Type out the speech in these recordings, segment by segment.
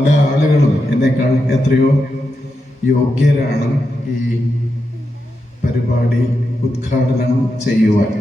പല ആളുകളും എന്നെക്കാൾ എത്രയോ യോഗ്യരാണ് ഈ പരിപാടി ഉദ്ഘാടനം ചെയ്യുവാൻ.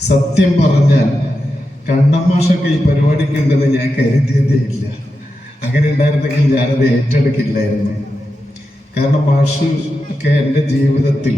സത്യം പറഞ്ഞാൽ കണ്ണമാഷൊക്കെ ഈ പരിപാടിക്ക് ഉണ്ടെന്ന് ഞാൻ കരുതിയതേ ഇല്ല. അങ്ങനെ ഉണ്ടായിരുന്നെങ്കിൽ ഞാനത് ഏറ്റെടുക്കില്ലായിരുന്നു. കാരണം മാഷ് ഒക്കെ എന്റെ ജീവിതത്തിൽ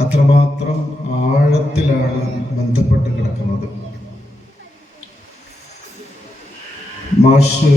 അത്രമാത്രം ആഴത്തിലാണ് ബന്ധപ്പെട്ട് കിടക്കുന്നത്. മാഷ്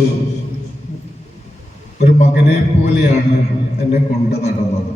ഒരു മകനെ പോലെയാണ് എന്നെ കൊണ്ട് നടന്നത്.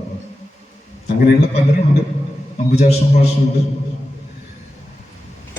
അങ്ങനെയുള്ള പലരുണ്ട്. അംബുജാഷൻ മാഷുണ്ട്.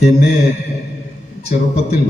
എന്നെ ചെറുപ്പത്തിൽ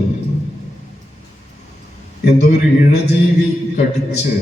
എന്തോ ഒരു ഇഴജീവി കടിച്ച്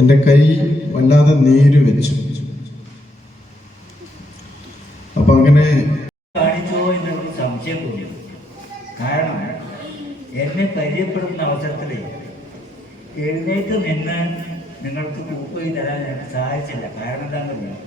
എന്റെ കൈ വല്ലാതെ നീര് വെച്ചു. അപ്പൊ അങ്ങനെ കാണിച്ചോ എന്നൊരു സംശയം തോന്നി കാരണം എന്നെ പരിചയപ്പെടുന്ന അവസരത്തിൽ എഴുന്നേറ്റ് നിന്ന് നിങ്ങൾക്ക് പൂപ്പി തരാൻ സാധിച്ചില്ല. കാരണം എന്താണെന്നറിയാം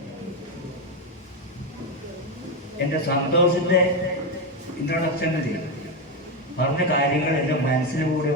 എന്റെ സന്തോഷത്തിന്റെ ഇൻട്രൊഡക്ഷനിൽ പറഞ്ഞ കാര്യങ്ങൾ എന്റെ മനസ്സിലൂടെ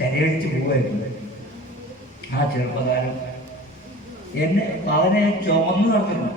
തെരയടിച്ച് പോവായിരുന്നു. ആ ചെറുപ്പകാലം എന്നെ അവനെ ചുമന്നു നടത്തുന്നു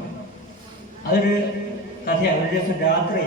അതൊരു കഥയാണ്. ഒരു ദിവസം രാത്രി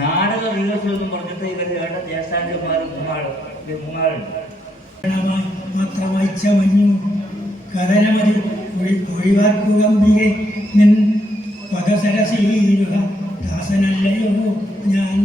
നാടക റിഹേഴ്സൽ എന്ന് പറഞ്ഞിട്ട് ഇവർ രണ്ട് ദേശാന്തിമാരും മൂന്നാൾ ഇത് മൂന്നാളുണ്ട്. മാത്രമായി ചമഞ്ഞു. കഥനമതി ഒഴിവാക്കുകമ്പികെ നിൻ പദസരസീരുക. ദാസനല്ലയോ ഞാൻ?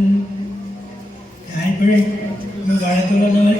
ഞാനിപ്പോഴേ കാലത്തുള്ളവർ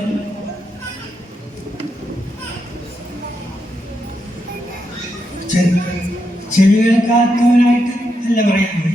ചെവി കേൾക്കാത്തവനായിട്ട് അല്ല പറയുന്നത്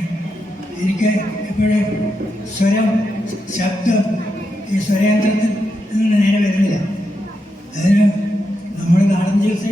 ഈ സ്വരയന്ത്രത്തിൽ നിന്ന് നേരെ വരുന്നില്ല. അതിന് നമ്മൾ നാടൻ ചികിത്സ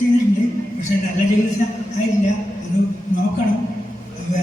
ചെയ്തിട്ടുണ്ട്. പക്ഷെ നല്ല ചികിത്സ ആയില്ല അത് നോക്കണം.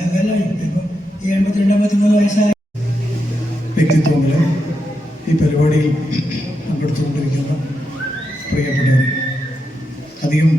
അതെല്ലാം ഇപ്പം ഈ എൺപത്തിരണ്ട് എൺപത്തിമൂന്ന് വയസ്സായ വ്യക്തിത്വങ്ങളെ ഈ പരിപാടിയിൽ പങ്കെടുത്തുകൊണ്ടിരിക്കുന്ന പ്രിയപ്പെട്ടവർ അധികം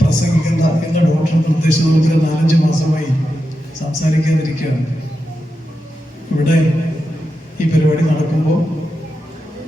പ്രസംഗിക്കേണ്ട എന്ന ഡോക്ടർ നിർദ്ദേശിച്ചതുപോലെ നാലഞ്ച് മാസമായി സംസാരിക്കാതിരിക്കുകയാണ്. ഇവിടെ ഈ പരിപാടി നടക്കുമ്പോൾ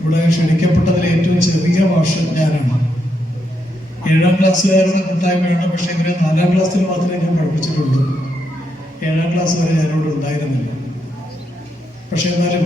ഇവിടെ ക്ഷണിക്കപ്പെട്ടതിൽ ഏറ്റവും ചെറിയ ഭാഷ ഞാനാണ്. ഏഴാം ക്ലാസ്സുകാരുടെ കൂട്ടായ്മയാണ് പക്ഷേ ഇവരെ നാലാം ക്ലാസ്സിൽ മാത്രമേ ഞാൻ പഠിപ്പിച്ചിട്ടുള്ളൂ. ഏഴാം ക്ലാസ് വരെ ഞാനിവിടെ ഉണ്ടായിരുന്നില്ല. പക്ഷെ എന്നാലും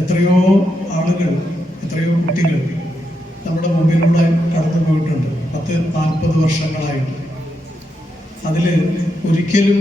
എത്രയോ ആളുകൾ എത്രയോ കുട്ടികൾ നമ്മുടെ മുമ്പിലൂടെ കടന്നു പോയിട്ടുണ്ട്. പത്ത് നാൽപ്പത് വർഷങ്ങളായിട്ട്. അതിൽ ഒരിക്കലും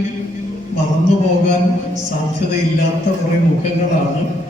മറന്നു പോകാൻ സാധ്യതയില്ലാത്ത കുറേ മുഖങ്ങളാണ്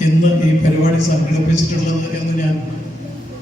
ഇന്ന് ഈ പരിപാടി സംഘടിപ്പിച്ചിട്ടുള്ളത് എന്ന് ഞാൻ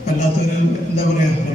വല്ലാത്തൊരു എന്താ പറയുക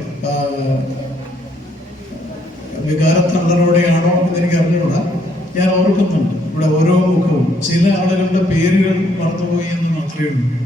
വികാരത്തള്ളലോടെയാണോ എന്ന് എനിക്ക് അറിഞ്ഞുകൂടാ. ഞാൻ ഓർക്കുന്നുണ്ട്. ഇവിടെ ഓരോ മുഖവും. ചില ആളുകളുടെ പേരുകൾ മറന്നുപോയി എന്ന് മാത്രമേ ഉള്ളൂ.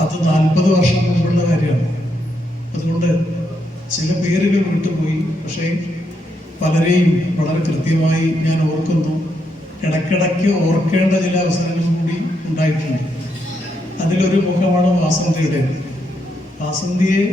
പത്ത് നാൽപ്പത് വർഷം മുമ്പുള്ള കാര്യമാണ്. അതുകൊണ്ട് ചില പേരുകൾ വിട്ടുപോയി. പക്ഷേ പലരെയും വളരെ കൃത്യമായി ഞാൻ ഓർക്കുന്നു. ഇടയ്ക്കിടയ്ക്ക് ഓർക്കേണ്ട ചില അവസരങ്ങൾ കൂടി ഉണ്ടായിട്ടുണ്ട്. അതിലൊരു മുഖമാണ് വാസന്തിയുടെ. വാസന്തിയെ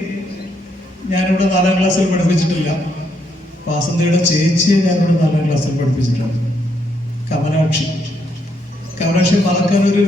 ഞാനിവിടെ നാലാം ക്ലാസ്സിൽ പഠിപ്പിച്ചിട്ടില്ല. വാസന്തിയുടെ ചേച്ചിയെ ഞാനിവിടെ നാലാം ക്ലാസ്സിൽ പഠിപ്പിച്ചിട്ടുണ്ട്. കമലാക്ഷി. കമലാക്ഷി മറക്കാനൊരു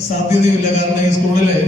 സാധ്യതയില്ല. കാരണം ഈ സ്കൂളിലെ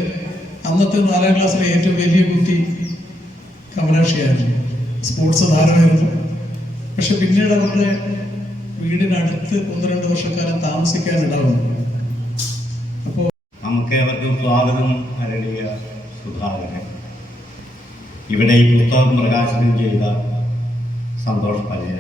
അന്നത്തെ നാലാം ക്ലാസ്സിലെ ഏറ്റവും വലിയ കുട്ടി കമലാക്ഷിയായിരുന്നു. സ്പോർട്സ് താരമായിരുന്നു. പക്ഷെ പിന്നീട് അവരുടെ വീടിനടുത്ത് ഒന്ന് രണ്ട് വർഷക്കാലം ഏവർക്കും സ്വാഗതം അരളിയ സുധാകരൻ ഇവിടെ ഈ പുസ്തകം പ്രകാശനം ചെയ്ത സന്തോഷ് പലയ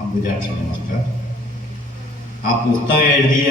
അംബുജാക്ഷ മാസ്റ്റർ ആ പുസ്തകം എഴുതിയ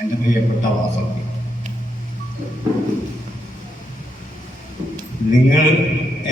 എന്റെ പ്രിയപ്പെട്ട വാസത്തി നിങ്ങൾ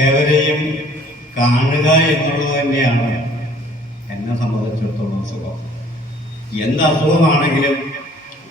ഏവരെയും കാണുക എന്നുള്ളത് തന്നെയാണ് എന്നെ സംബന്ധിച്ചിടത്തോളം സുഖം. എന്ത് അസുഖമാണെങ്കിലും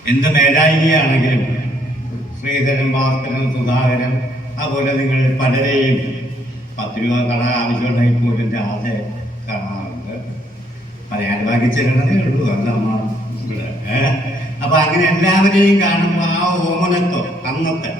എന്ത് മേലായികയാണെങ്കിലും ശ്രീധരൻ ഭാസ്കരൻ സുധാകരൻ. അതുപോലെ നിങ്ങൾ പലരെയും പത്ത് രൂപ കട ആവശ്യമുണ്ടെങ്കിൽ പോലും രാധ കാണാറുണ്ട്. പറയാൻ ബാക്കി ചെല്ലണതേ ഉള്ളൂ. അത് നമ്മൾ. അപ്പൊ അങ്ങനെ എല്ലാവരെയും കാണുമ്പോൾ ആ ഓമനത്വം അന്നത്തെ.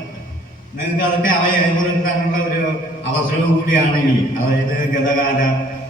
നിങ്ങൾക്ക് അതൊക്കെ അവയെ ഏർപ്പെടുത്താനുള്ള ഒരു അവസരവും കൂടിയാണ് ഇനി അതായത് ഗതകാല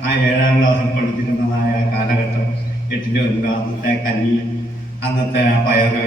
ആ ഏഴാം ക്ലാസ്സിൽ പഠിച്ചിരുന്നതായ കാലഘട്ടം എട്ടിലും അന്നത്തെ കഞ്ഞി അന്നത്തെ പയറ്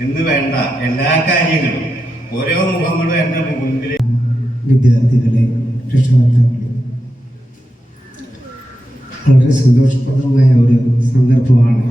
എന്ന് വേണ്ട എല്ലാ കാര്യങ്ങളും ഓരോ മുഖങ്ങളും എന്റെ മുമ്പിൽ വിദ്യാർത്ഥികളെ വളരെ സന്തോഷപ്രദമായ ഒരു സന്ദർഭമാണ്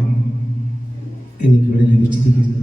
എനിക്കിവിടെ ലഭിച്ചിരിക്കുന്നത്.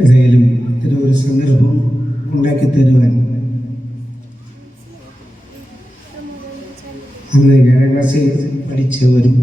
ഏതായാലും ഇത്തരം ഒരു സന്ദർഭം ഉണ്ടാക്കി തരുവാൻ അന്ന് ഏഴാം ക്ലാസ്സിൽ പഠിച്ചവരും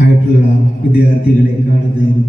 ആയിട്ടുള്ള വിദ്യാർത്ഥികളെ കാണുന്നതിനും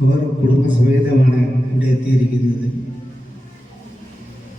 അവർ കുടുംബസമേതമാണ് ഇവിടെ എത്തിയിരിക്കുന്നത്.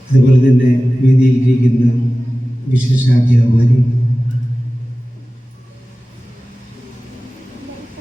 അതുപോലെ തന്നെ വേദിയിലിരിക്കുന്ന വിശേഷാധ്യാപകരും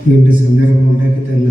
വീണ്ടും സന്ദർഭം ഉണ്ടാക്കി തന്ന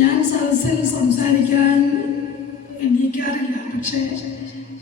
ഞാൻ സദസ്സിൽ സംസാരിക്കാൻ എണീക്കാറില്ല. പക്ഷേ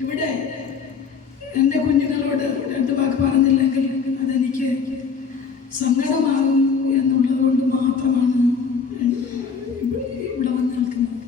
ഇവിടെ എന്റെ കുഞ്ഞുങ്ങളോട് രണ്ട് വാക്ക് പറഞ്ഞില്ലെങ്കിൽ അതെനിക്ക് സങ്കടമാകും എന്നുള്ളത് കൊണ്ട് മാത്രമാണ് ഇവിടെ വന്ന് നിൽക്കുന്നത്.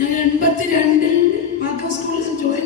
ഞാൻ എൺപത്തി രണ്ടിൽ പാക്ക സ്കൂളിൽ ജോയിൻ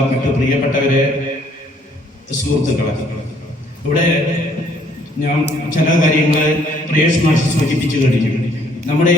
മറ്റു പ്രിയപ്പെട്ടവരെ സുഹൃത്തുക്കളെ. ഇവിടെ ഞാൻ ചില കാര്യങ്ങൾ പ്രിയേഷ് മാഷ് സൂചിപ്പിച്ചു കഴിഞ്ഞു. നമ്മുടെ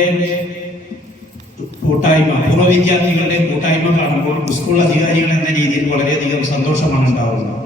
കൂട്ടായ്മ പൂർവ വിദ്യാർത്ഥികളുടെ കൂട്ടായ്മ കാണുമ്പോൾ സ്കൂൾ അധികാരികൾ എന്ന രീതിയിൽ വളരെയധികം സന്തോഷമാണ് ഉണ്ടാവുന്നത്.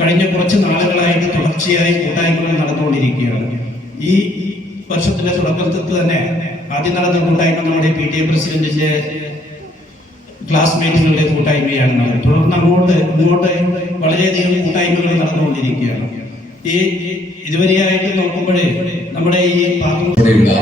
കഴിഞ്ഞ കുറച്ച് നാളുകളായിട്ട് തുടർച്ചയായി കൂട്ടായ്മകൾ നടന്നുകൊണ്ടിരിക്കുകയാണ്. ഈ വർഷത്തിന്റെ തുടക്കത്തിൽ തന്നെ ആദ്യം നടന്ന കൂട്ടായ്മ നമ്മുടെ പി ടി എ പ്രസിഡന്റിന്റെ ക്ലാസ്മേറ്റുകളുടെ കൂട്ടായ്മയാണ് നടന്നത്. തുടർന്ന് അങ്ങോട്ട് ഇങ്ങോട്ട് വളരെയധികം കൂട്ടായ്മകൾ നടന്നുകൊണ്ടിരിക്കുകയാണ്. ഈ ഇതുവരെയായിട്ട് നോക്കുമ്പോഴേ നമ്മുടെ ഈ ഇവിടെയുള്ള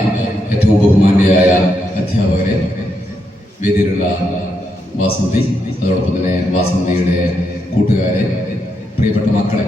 ഏറ്റവും ബഹുമാന്യയായ അധ്യാപകരെ വേദിയിലുള്ള വാസന്തി അതോടൊപ്പം തന്നെ വാസന്തിയുടെ കൂട്ടുകാരെ പ്രിയപ്പെട്ട മക്കളെ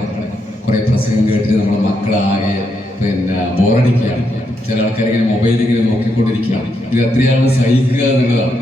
കുറെ പ്രസംഗം കേട്ടിട്ട് നമ്മുടെ മക്കളാകെ പിന്നെ ബോറടിക്കുകയാണ്. ചില ആൾക്കാരിങ്ങനെ മൊബൈലിങ്ങനെ നോക്കിക്കൊണ്ടിരിക്കുകയാണ്. ഇത് എത്രയാണ് സഹിക്കുക എന്നുള്ളതാണ്.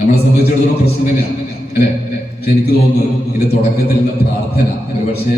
നമ്മളെ സംബന്ധിച്ചിടത്തോളം പ്രശ്നം തന്നെയാണ് അല്ലെ? പക്ഷെ എനിക്ക് തോന്നുന്നു ഇതിന്റെ തുടക്കത്തിലുള്ള പ്രാർത്ഥന ഒരു പക്ഷേ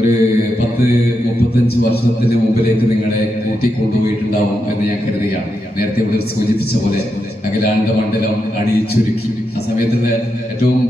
ഒരു പത്ത് മുപ്പത്തഞ്ച് വർഷത്തിന് മുമ്പിലേക്ക് നിങ്ങളെ കൂട്ടി കൊണ്ടുപോയിട്ടുണ്ടാവും എന്ന് ഞാൻ കരുതുകയാണ്. നേരത്തെ ഇവിടെ സൂചിപ്പിച്ച പോലെ അഖിലാണ്ട മണ്ഡലം അടിയിച്ചുരുക്കി ആ സമയത്തുള്ള ഏറ്റവും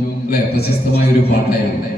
പ്രശസ്തമായ ഒരു പാട്ടായിരുന്നു.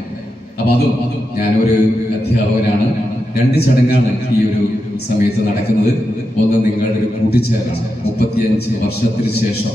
അപ്പൊ അതും ഞാനൊരു അധ്യാപകനാണ്. രണ്ട് ചടങ്ങാണ് ഈ ഒരു സമയത്ത് നടക്കുന്നത്. ഒന്ന് നിങ്ങളുടെ ഒരു കൂട്ടിച്ചേരാണ്. മുപ്പത്തിയഞ്ച് വർഷത്തിന് ശേഷം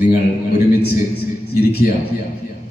നിങ്ങൾ ഒരുമിച്ച് ഇരിക്കുകയാണ്.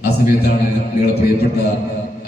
ആ സമയത്താണ് നിങ്ങളെ പ്രിയപ്പെട്ട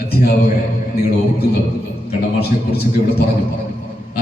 അധ്യാപകരെ നിങ്ങൾ ഓർക്കുന്നത്. കണ്ണമാഷയെ കുറിച്ചൊക്കെ ഇവിടെ പറഞ്ഞു.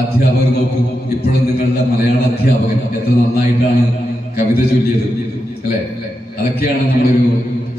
അധ്യാപകർ നോക്കൂ ഇപ്പോഴും നിങ്ങളുടെ മലയാള അധ്യാപകൻ എത്ര നന്നായിട്ടാണ് കവിത ചൊല്ലിയത് അല്ലെ? അതൊക്കെയാണ് നമ്മളൊരു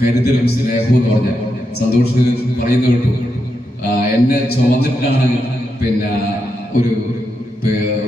കരുതലും സ്നേഹവും എന്ന് പറഞ്ഞാൽ. സന്തോഷത്തിൽ പറയുന്ന കേട്ടു. എന്നെ ചുമന്നിട്ടാണ് പിന്നെ ഒരു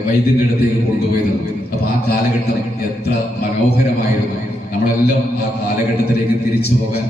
വൈദ്യന്റെ അടുത്തേക്ക് കൊണ്ടുപോയത്. അപ്പൊ ആ കാലഘട്ടം എത്ര മനോഹരമായിരുന്നു. നമ്മളെല്ലാം ആ കാലഘട്ടത്തിലേക്ക് തിരിച്ചു പോകാൻ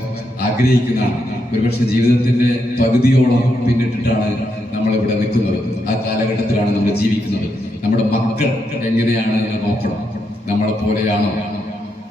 ആഗ്രഹിക്കുന്നതാണ്. ഒരുപക്ഷെ ജീവിതത്തിന്റെ പകുതിയോളം പിന്നിട്ടിട്ടാണ് നമ്മൾ ഇവിടെ നിൽക്കുന്നത്. ആ കാലഘട്ടത്തിലാണ് നമ്മൾ ജീവിക്കുന്നത്. നമ്മുടെ മക്കൾ എങ്ങനെയാണ് നോക്കണം. നമ്മളെ പോലെയാണോ?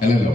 അല്ലല്ലോ?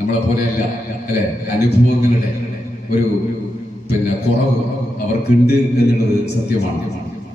നമ്മളെ പോലെയല്ല അല്ലെ? അനുഭവങ്ങളുടെ ഒരു പിന്നെ കുറവ് അവർക്കുണ്ട് എന്നുള്ളത് സത്യമാണ്.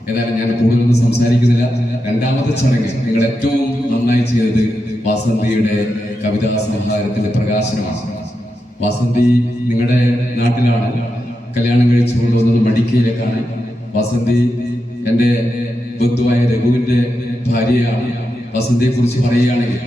ഏതായാലും ഞാൻ കൂടുതലൊന്നും സംസാരിക്കുന്നില്ല. രണ്ടാമത്തെ ചടങ്ങ് നിങ്ങൾ ഏറ്റവും നന്നായി ചെയ്തത് വാസന്തിയുടെ കവിതാ സംഹാരത്തിന്റെ പ്രകാശനമാണ്. വാസന്തി നിങ്ങളുടെ നാട്ടിലാണ്. കല്യാണം കഴിച്ചു കൊണ്ടുവന്നത് മടിക്കയിലേക്കാണ്. വാസന്തി എന്റെ ബന്ധുവായ രഘുവിന്റെ ഭാര്യയാണ്. വസന്തിയെ കുറിച്ച് പറയുകയാണെങ്കിൽ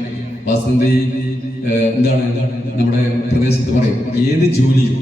വസന്തി എന്താണ് നമ്മുടെ പ്രദേശത്ത് പറയും? ഏത് ജോലിയും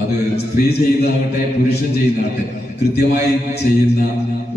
അത് സ്ത്രീ ചെയ്യുന്നതാകട്ടെ പുരുഷൻ ചെയ്യുന്നതാകട്ടെ കൃത്യമായി ചെയ്യുന്ന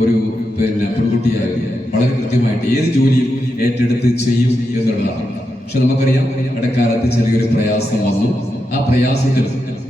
ഒരു പിന്നെ പെൺകുട്ടിയായിരുന്നു വളരെ കൃത്യമായിട്ട് ഏത് ജോലിയും ഏറ്റെടുത്ത് ചെയ്യും എന്നുള്ളതാണ്. പക്ഷെ നമുക്കറിയാം ഇടക്കാലത്ത് ചെറിയൊരു പ്രയാസം വന്നു. ആ പ്രയാസത്തിൽ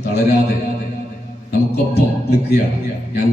തളരാതെ നമുക്കൊപ്പം നിൽക്കുകയാണ്. ഞാൻ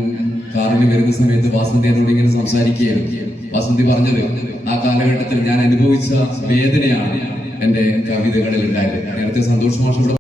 കാറിൽ വരുന്ന സമയത്ത് വാസന്തി എന്നോട് ഇങ്ങനെ സംസാരിക്കുകയായിരുന്നു. വാസന്തി പറഞ്ഞത് ആ കാലഘട്ടത്തിൽ ഞാൻ അനുഭവിച്ച വേദനയാണ് എന്റെ കവിതകളിൽ ഉണ്ടായത് നേരത്തെ സന്തോഷ് മാഷ് ഇവിടെ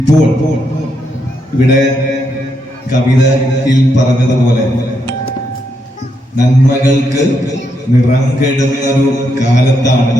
ഇവിടെ കവിതയിൽ പറഞ്ഞതുപോലെ നന്മകൾക്ക് നിറം കെടുന്നൊരു കാലത്താണ്.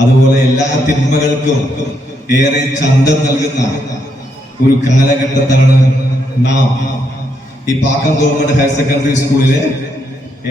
അതുപോലെ എല്ലാ തിന്മകൾക്കും ഏറെ ചന്തം നൽകുന്ന ഒരു കാലഘട്ടത്താണ് നാം. ഈ പാക്കം ഗവൺമെന്റ് ഹയർ സെക്കൻഡറി സ്കൂളിലെ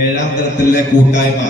ഏഴാം തരത്തിലെ കൂട്ടായ്മ.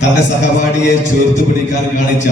തന്റെ സഹപാഠിയെ ചേർത്ത് പിടിക്കാൻ കാണിച്ച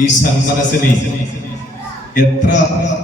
ഈ സന്മനസ്സിനെ എത്ര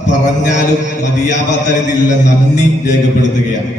പറഞ്ഞാലും മതിയാവാത്ത രീതിയിലുള്ള നന്ദി രേഖപ്പെടുത്തുകയാണ്.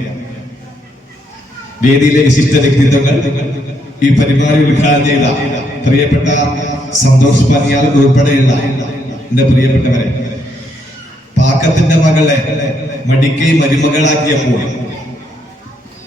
വേദിയിലെ വിശിഷ്ട വ്യക്തിത്വങ്ങൾ ഈ പരിപാടി ഉദ്ഘാടനം ചെയ്ത പ്രിയപ്പെട്ട സന്തോഷ് പനിയാൽ ഉൾപ്പെടെയുള്ള എന്റെ പ്രിയപ്പെട്ടവരെ പാക്കത്തിന്റെ മകളെ മടിക്കൈ മരുമകളാക്കിയപ്പോൾ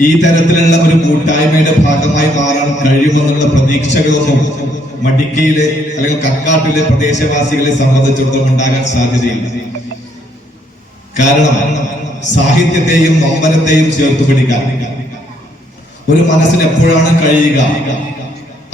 ഈ തരത്തിലുള്ള ഒരു കൂട്ടായ്മയുടെ ഭാഗമായി മാറാൻ കഴിയുമെന്നുള്ള പ്രതീക്ഷകളൊന്നും മടിക്കയിലെ അല്ലെങ്കിൽ കക്കാട്ടിലെ പ്രദേശവാസികളെ സംബന്ധിച്ചിടത്തോളം ഉണ്ടാകാൻ സാധ്യതയില്ല. കാരണം സാഹിത്യത്തെയും നൊമ്പരത്തെയും ചേർത്ത് പിടിക്കാൻ ഒരു മനസ്സിന് എപ്പോഴാണ് കഴിയുക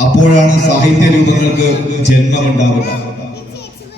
അപ്പോഴാണ് സാഹിത്യ രൂപങ്ങൾക്ക് ജന്മമുണ്ടാവുക.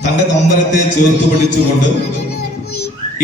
തന്റെ നൊമ്പരത്തെ ചേർത്ത് പിടിച്ചുകൊണ്ട്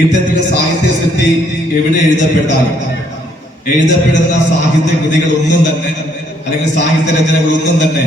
ഇത്തരത്തിലെ സാഹിത്യ സൃഷ്ടി എവിടെ എഴുതപ്പെട്ടാലും എഴുതപ്പെടുന്ന സാഹിത്യ കൃതികൾ ഒന്നും തന്നെ അല്ലെങ്കിൽ സാഹിത്യ രചനകൾ ഒന്നും തന്നെ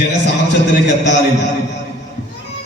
ജനസമക്ഷത്തിലേക്ക് എത്താറില്ല.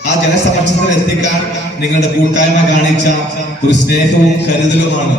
ആ ജനസമക്ഷത്തിൽ എത്തിക്കാൻ നിങ്ങളുടെ കൂട്ടായ്മ കാണിച്ച ഒരു സ്നേഹവും കരുതലുമാണ്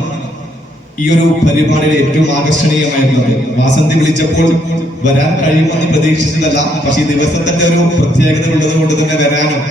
ഈ ഒരു പരിപാടിയുടെ ഏറ്റവും ആകർഷണീയമായിട്ടുള്ളത് വാസന്തി വിളിച്ചപ്പോൾ വരാൻ കഴിയുമെന്ന് പ്രതീക്ഷിച്ചതല്ല പക്ഷെ ഈ ദിവസത്തിന്റെ ഒരു പ്രത്യേകത ഉള്ളത് കൊണ്ട് തന്നെ വരാനും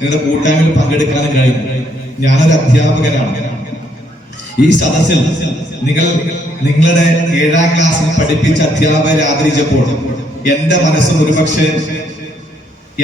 നിങ്ങളുടെ കൂട്ടായ്മയിൽ പങ്കെടുക്കാനും കഴിയും. ഞാനൊരു അധ്യാപകനാണ്. ഈ സദസ്സിൽ നിങ്ങൾ നിങ്ങളുടെ ഏഴാം ക്ലാസ്സിൽ പഠിപ്പിച്ച അധ്യാപകരെ ആദരിച്ചപ്പോൾ എന്റെ മനസ്സ് ഒരുപക്ഷെ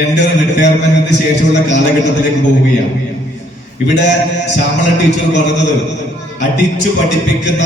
എന്റെ റിട്ടയർമെന്റിന് ശേഷമുള്ള കാലഘട്ടത്തിലേക്ക് പോവുകയാണ്. ഇവിടെ ശ്യാമള ടീച്ചർ പറഞ്ഞത് അടിച്ചു പഠിപ്പിക്കുന്ന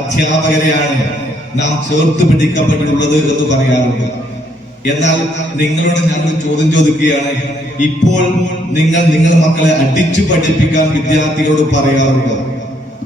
അധ്യാപകരെയാണ് നാം ചേർത്ത് പിടിക്കപ്പെട്ടിട്ടുള്ളത് എന്ന് പറയാറുണ്ട്. എന്നാൽ നിങ്ങളോട് ഞങ്ങൾ ചോദ്യം ചോദിക്കുകയാണ്. ഇപ്പോൾ നിങ്ങൾ നിങ്ങളുടെ മക്കളെ അടിച്ചു പഠിപ്പിക്കാൻ വിദ്യാർത്ഥികളോട് പറയാറുണ്ടോ?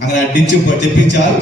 അങ്ങനെ അടിച്ച് പഠിപ്പിച്ചാൽ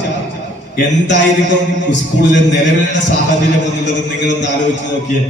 എന്തായിരിക്കും സ്കൂളിലെ നിലവിലുള്ള സാഹചര്യം എന്നുള്ളത് നിങ്ങൾ ഒന്ന് ആലോചിച്ച് നോക്കിയേ.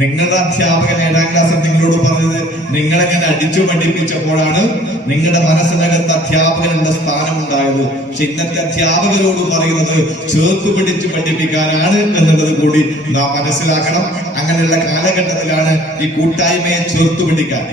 നിങ്ങളുടെ അധ്യാപകൻ ഏഴാം ക്ലാസ്സിൽ നിങ്ങളോട് പറഞ്ഞത് നിങ്ങളെങ്ങനെ അടിച്ചു പഠിപ്പിച്ചപ്പോഴാണ് നിങ്ങളുടെ മനസ്സിനകത്ത് അധ്യാപകനുള്ള സ്ഥാനം ഉണ്ടായത് പക്ഷെ ഇന്നത്തെ അധ്യാപകരോട് പറയുന്നത് ചേർത്ത് പിടിച്ച് പഠിപ്പിക്കാനാണ് എന്നുള്ളത് കൂടി നാം മനസ്സിലാക്കണം. അങ്ങനെയുള്ള കാലഘട്ടത്തിലാണ് ഈ കൂട്ടായ്മയെ ചേർത്ത് പിടിക്കാൻ.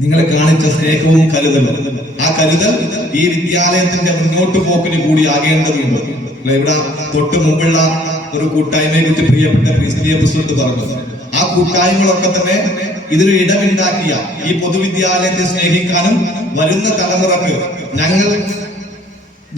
നിങ്ങൾ കാണിച്ച സ്നേഹവും കരുതലും. ആ കരുതൽ ഈ വിദ്യാലയത്തിന്റെ മുന്നോട്ട് പോക്കിന് കൂടി ആകേണ്ടതുണ്ട്? ഇവിടെ തൊട്ട് മുമ്പുള്ള ഒരു കൂട്ടായ്മയെ കുറിച്ച് പ്രിയപ്പെട്ട ക്രിസ്തീയ പ്രസിഡന്റ് പറഞ്ഞു. ആ കൂട്ടായ്മകളൊക്കെ തന്നെ ഇതിന് ഇടമുണ്ടാക്കിയ ഈ പൊതുവിദ്യാലയത്തെ സ്നേഹിക്കാനും വരുന്ന തലമുറയ്ക്ക് ഞങ്ങൾ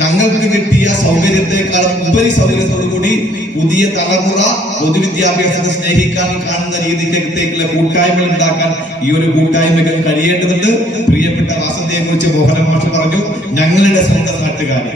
ഞങ്ങൾക്ക് കിട്ടിയ സൗകര്യത്തെക്കാളും ഉപരി സൗകര്യത്തോടു കൂടി പുതിയ തലമുറ പൊതുവിദ്യാഭ്യാസത്തെ സ്നേഹിക്കാൻ കാണുന്ന രീതിയിലേക്കുള്ള കൂട്ടായ്മകൾ ഉണ്ടാക്കാൻ ഈ ഒരു കൂട്ടായ്മകൾ കഴിയേണ്ടതുണ്ട്. പ്രിയപ്പെട്ട വാസന്തയെ കുറിച്ച് മോഹനൻ മാഷ് പറഞ്ഞു ഞങ്ങളുടെ സ്വന്തം നാട്ടുകാരി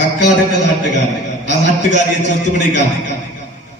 കക്കാടിന്റെ നാട്ടുകാരി ആ നാട്ടുകാരിയെ ചേർത്തുപിടിക്കാൻ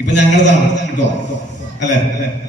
ഇപ്പൊ ഞങ്ങളതാണ് കേട്ടോ അല്ലെ?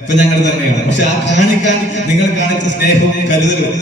ഇപ്പൊ ഞങ്ങൾ തന്നെയാണ്. പക്ഷെ ആ കാണിക്കാൻ നിങ്ങൾ കാണിച്ച സ്നേഹവും കരുതലും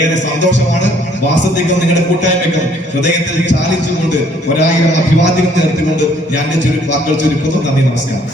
ഏറെ സന്തോഷമാണ്. വാസത്തിക്കും നിങ്ങളുടെ കൂട്ടായ്മയ്ക്കും ഹൃദയത്തിൽ ചാലിച്ചുകൊണ്ട് ഒരായിരം അഭിവാദ്യം ചേർത്തുകൊണ്ട് ഞാൻ വാക്കുകൾ ചുരുക്കുന്നു. നന്ദി നമസ്കാരം.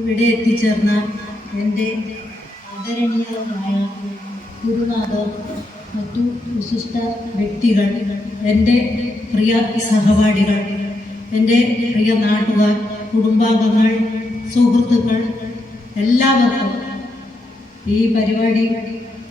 ഇവിടെ എത്തിച്ചേർന്ന എന്റെ ആദരണീയമായ ഗുരുനാഥർ മറ്റു വിശിഷ്ട വ്യക്തികൾ എന്റെ പ്രിയ സഹപാഠികൾ എന്റെ പ്രിയ നാട്ടുകാർ കുടുംബാംഗങ്ങൾ സുഹൃത്തുക്കൾ എല്ലാവർക്കും ഈ പരിപാടി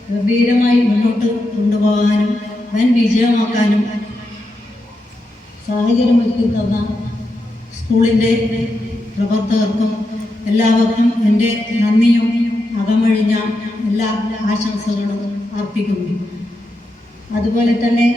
ഗംഭീരമായി മുന്നോട്ട് കൊണ്ടുപോകാനും വൻ വിജയമാക്കാനും സാഹചര്യമൊരുക്കി തന്ന സ്കൂളിന്റെ പ്രവർത്തകർക്കും എല്ലാവർക്കും എന്റെ നന്ദിയും അകമഴിഞ്ഞ എല്ലാ ആശംസകളും അർപ്പിക്കുന്നു. അതുപോലെ തന്നെ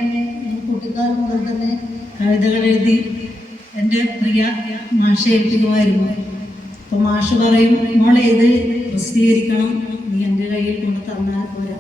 മുതൽ തന്നെ കവിതകൾ എഴുതി എന്റെ പ്രിയ മാഷ ഏൽപ്പിക്കുമായിരുന്നു. അപ്പോൾ മാഷ് പറയും മോളെ ഇത് പ്രസിദ്ധീകരിക്കണം. കയ്യിൽ കൊണ്ട് തന്നാൽ പോരാ.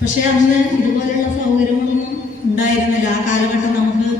പക്ഷേ അന്ന് ഇതുപോലെയുള്ള സൗകര്യങ്ങളൊന്നും ഉണ്ടായിരുന്നില്ല. ആ കാലഘട്ടം നമുക്ക്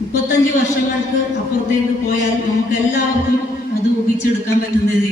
മുപ്പത്തഞ്ച് വർഷങ്ങൾക്ക് അപ്പുറത്തേക്ക് പോയാൽ നമുക്ക് എല്ലാവർക്കും അത് ഊഹിച്ചെടുക്കാൻ പറ്റുന്നത്.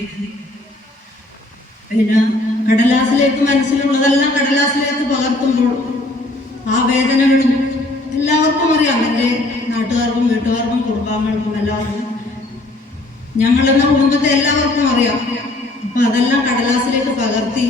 പിന്നെ കടലാസിലേക്ക് മനസ്സിലുള്ളതെല്ലാം കടലാസിലേക്ക് പകർത്തുമ്പോൾ ആ വേദനകളും എല്ലാവർക്കും അറിയാം. എന്റെ നാട്ടുകാർക്കും വീട്ടുകാർക്കും കുടുംബാംഗങ്ങൾക്കും എല്ലാവർക്കും. ഞങ്ങളെന്ന കുടുംബത്തെ എല്ലാവർക്കും അറിയാം. അപ്പൊ അതെല്ലാം കടലാസിലേക്ക് പകർത്തി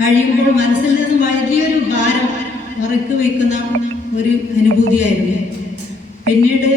കഴിയുമ്പോൾ മനസ്സിൽ നിന്ന് വലിയൊരു ഭാരം ഉറക്കി വയ്ക്കുന്ന ഒരു അനുഭൂതിയായിരുന്നു. പിന്നീട്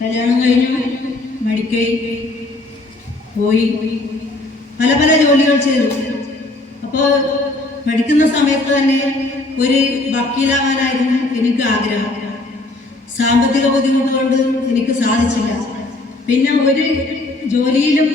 കല്യാണം കഴിഞ്ഞു മടിക്കൈ പോയി. പല പല ജോലികൾ ചെയ്തു. അപ്പോൾ പഠിക്കുന്ന സമയത്ത് തന്നെ ഒരു വക്കീലാവാനായിരുന്നു എനിക്ക് ആഗ്രഹം. സാമ്പത്തിക ബുദ്ധിമുട്ട് കൊണ്ട് എനിക്ക് സാധിച്ചില്ല. പിന്നെ ഒരു ജോലിയിലും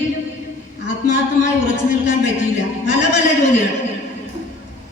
ആത്മാർത്ഥമായി ഉറച്ചു നിൽക്കാൻ പറ്റിയില്ല. പല പല ജോലികൾ.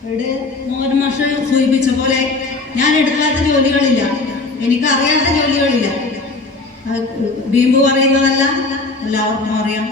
ഇവിടെ മോഹൻ മാഷ് സൂചിപ്പിച്ച പോലെ ഞാൻ എടുക്കാത്ത ജോലികളില്ല. എനിക്ക് അറിയാത്ത ജോലികളില്ല ബീമ്പു പറയുന്നതല്ല എല്ലാവർക്കും അറിയാം.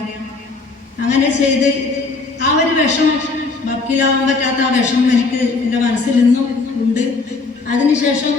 അങ്ങനെ ചെയ്ത് ആ ഒരു വിഷം വക്കീലാവാൻ പറ്റാത്ത ആ വിഷം എനിക്ക് എന്റെ മനസ്സിൽ നിന്നും ഉണ്ട്. അതിനുശേഷം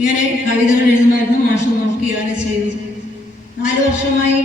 ഇങ്ങനെ കവിതകൾ എഴുതുമായിരുന്നു മാഷ് നോക്കി അങ്ങനെ ചെയ്തു. നാല് വർഷമായി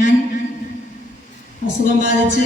ഞാൻ അസുഖം ബാധിച്ച്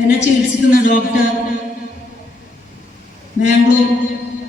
എന്നെ ചികിത്സിക്കുന്ന ഡോക്ടർ ബാംഗ്ലൂർ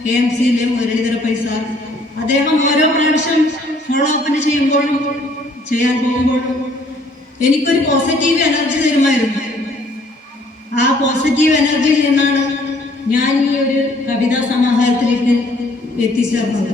കെ എം സിയിലെ മുരളീധര പൈസ. അദ്ദേഹം ഓരോ പ്രാവശ്യം ഫോളോ അപ്പിന് ചെയ്യുമ്പോഴും ചെയ്യാൻ പോകുമ്പോഴും എനിക്കൊരു പോസിറ്റീവ് എനർജി തരുമായിരുന്നു. ആ പോസിറ്റീവ് എനർജിയിൽ നിന്നാണ് ഞാൻ ഈ ഒരു കവിതാ സമാഹാരത്തിലേക്ക് എത്തിച്ചേർന്നത്.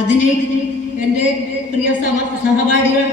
അതിന് എന്റെ പ്രിയ സഹ സഹപാഠികൾ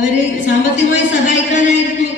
അവർ സാമ്പത്തികമായി സഹായിക്കാനായിരുന്നു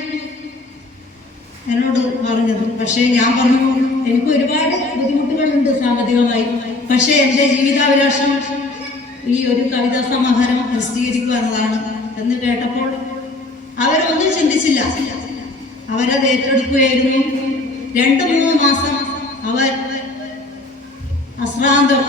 എന്നോട് പറഞ്ഞത്. പക്ഷേ ഞാൻ പറഞ്ഞു എനിക്ക് ഒരുപാട് ബുദ്ധിമുട്ടുകളുണ്ട് സാമ്പത്തികമായി. പക്ഷേ എന്റെ ജീവിതാഭിലാഷം ഈ ഒരു കവിതാ സമാഹാരം പ്രസിദ്ധീകരിക്കുക എന്നതാണ്. എന്ന് കേട്ടപ്പോൾ അവരൊന്നും ചിന്തിച്ചില്ല. അവരത് ഏറ്റെടുക്കുകയായിരുന്നു. രണ്ടു മൂന്ന് മാസം അവർ അശ്രാന്തം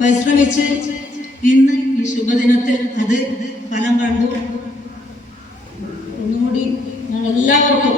പരിശ്രമിച്ച് ഇന്ന് ഈ ശുഭദിനത്തിൽ അത് ഫലം കണ്ടു ഒന്നുകൂടി ഞാൻ എല്ലാവർക്കും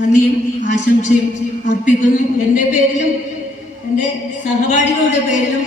നന്ദിയും ആശംസയും അർപ്പിക്കുന്നു. എന്റെ പേരിലും എന്റെ സഹപാഠികളുടെ പേരിലും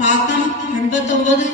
പാക്കം എൺപത്തൊമ്പത്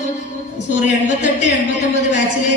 സോറി എൺപത്തെട്ട് എൺപത്തൊമ്പത് ബാച്ചിലെ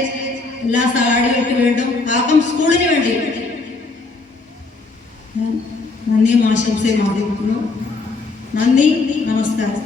എല്ലാ സഹപാഠികൾക്ക് വേണ്ടും പാക്കം സ്കൂളിന് വേണ്ടി നന്ദിയും ആശംസയും അറിയിക്കുന്നു നന്ദി നമസ്കാരം.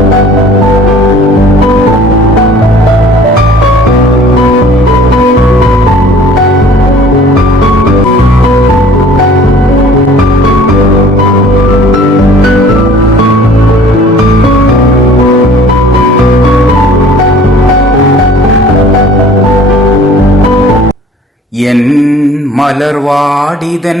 മലർവാടിതൻ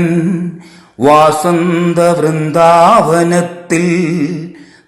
വാസന്ത വൃന്ദാവനത്തിൽ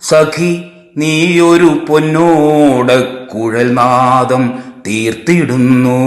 സഖി നീയൊരു പൊന്നോട കുഴൽനാദം തീർത്തിടുന്നു.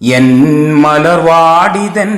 എൻ മലർവാടിതൻ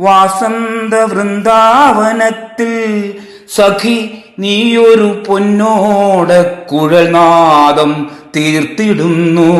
വാസന്ത വൃന്ദാവനത്തിൽ സഖി നീയൊരു പൊന്നോട കുഴൽനാദം തീർത്തിടുന്നു.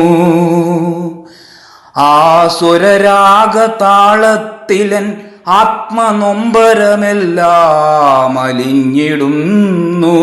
ആ സ്വരരാഗതാളത്തിലൻ ആത്മനൊമ്പരമെല്ലാം അലിഞ്ഞിടുന്നു.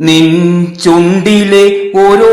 നിൻ ചുണ്ടിലെ ഓരോ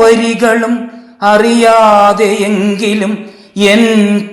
വരികളും അറിയാതെയെങ്കിലും എൻ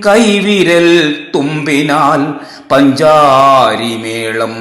കൈവിരൽ തുമ്പിനാൽ പഞ്ചാരിമേളം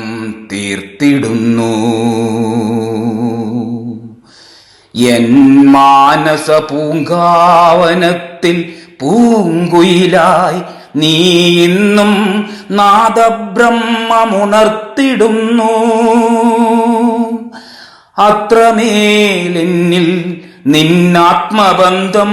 തീർത്തിടുന്നു. എൻ മാനസ പൂങ്കാവനത്തിൽ പൂങ്കുയിലായി നീ ഇന്നും നാദബ്രഹ്മമുണർത്തിടുന്നു. അത്രമേലെന്നിൽ നിന്നാത്മബന്ധം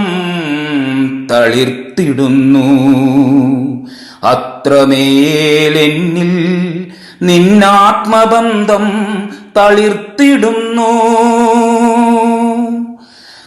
തളിർത്തിടുന്നു. അത്രമേലെന്നിൽ നിന്നാത്മബന്ധം തളിർത്തിടുന്നു.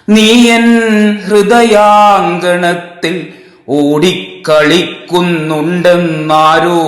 നീ എൻ ഹൃദയാങ്കണത്തിൽ ഓടിക്കളിക്കുന്നുണ്ടെന്നാരോ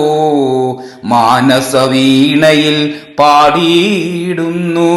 മാനസവീണയിൽ പാടിയിടുന്നു.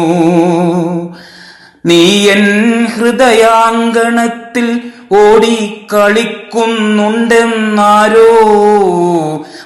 നീ എൻ ഹൃദയാങ്കണത്തിൽ ഓടിക്കളിക്കുന്നുണ്ടെന്നാരോ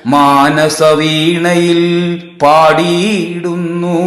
മാനസവീണയിൽ പാടിയിടുന്നു.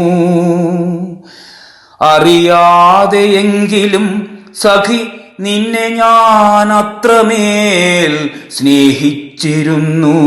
അറിയാതെയെങ്കിലും സഖി നിന്നെ ഞാൻ അത്രമേൽ സ്നേഹിച്ചിരുന്നു.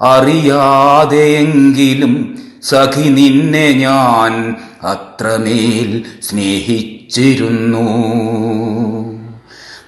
അറിയാതെയെങ്കിലും സഖി നിന്നെ ഞാൻ അത്രമേൽ സ്നേഹിച്ചിരുന്നു.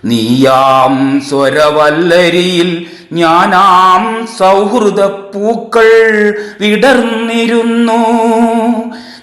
നീയാം സ്വരവല്ലരിയിൽ ഞാനാം സൗഹൃദ പൂക്കൾ വിടർന്നിരുന്നു.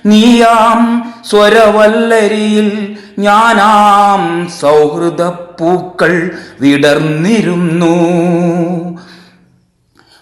നീയാം സ്വരവല്ലരിയിൽ ഞാനാം സൗഹൃദ പൂക്കൾ വിടർന്നിരുന്നു.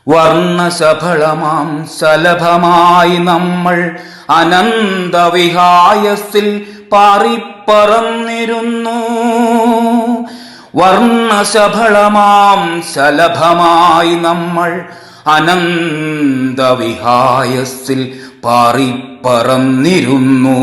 വർണശഫളമാം സലഭമായി നമ്മൾ അനന്തവിഹായസിൽ പാറിപ്പറന്നിരുന്നു. വർണശഫളമാം സലഭമായി നമ്മൾ അനന്തവിഹായസിൽ പാറിപ്പറന്നിരുന്നു.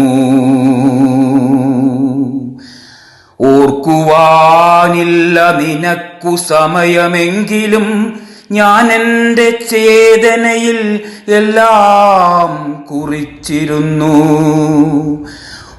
ഓർക്കുവാനില്ല നിനക്കു സമയമെങ്കിലും ഞാൻ എന്റെ ചേതനയിൽ എല്ലാം കുറിച്ചിരുന്നു.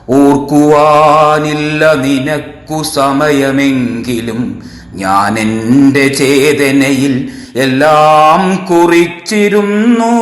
ഓർക്കുവാനില്ല നിനക്കു സമയമെങ്കിലും ഞാൻ എന്റെ ചേതനയിൽ എല്ലാം കുറിച്ചിരുന്നു.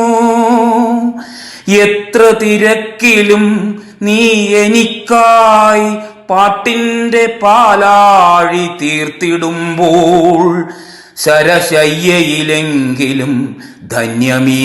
എത്ര തിരക്കിലും നീ എനിക്കായി പാട്ടിന്റെ പാലാഴി തീർത്തിടുമ്പോൾ ശരശയ്യയിലെങ്കിലും ധന്യമീ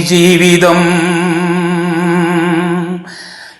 ജീവിതം.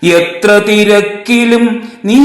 എത്ര തിരക്കിലും നീ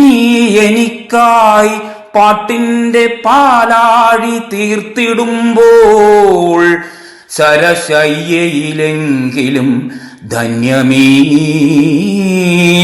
എനിക്കായി പാട്ടിന്റെ പാലാഴി തീർത്തിടുമ്പോൾ സരശയ്യയിലെങ്കിലും ധന്യമീ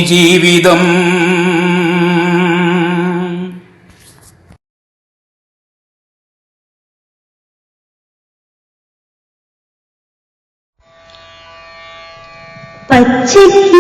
ജീവിതം.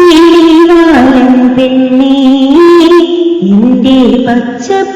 പച്ചക്കിളിവാലൻ പെണ്ണേ എന്റെ പച്ചപ്പവിഴത്തെ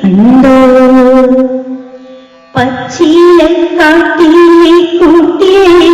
കണ്ടോ പച്ചിലക്കാട്ടിലെ കുട്ടിയെ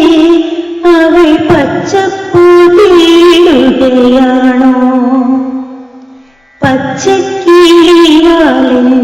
അവൾ പച്ചപ്പൂ തേടുകയാണോ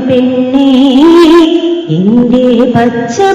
പെണ്ണേ എന്റെ പച്ചപ്പറിയത്തെ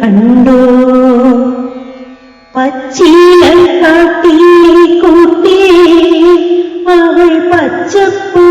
കണ്ടോ? പച്ചിലൽ കാട്ടിലെ കൂട്ടേ അവൾ പച്ചപ്പൂ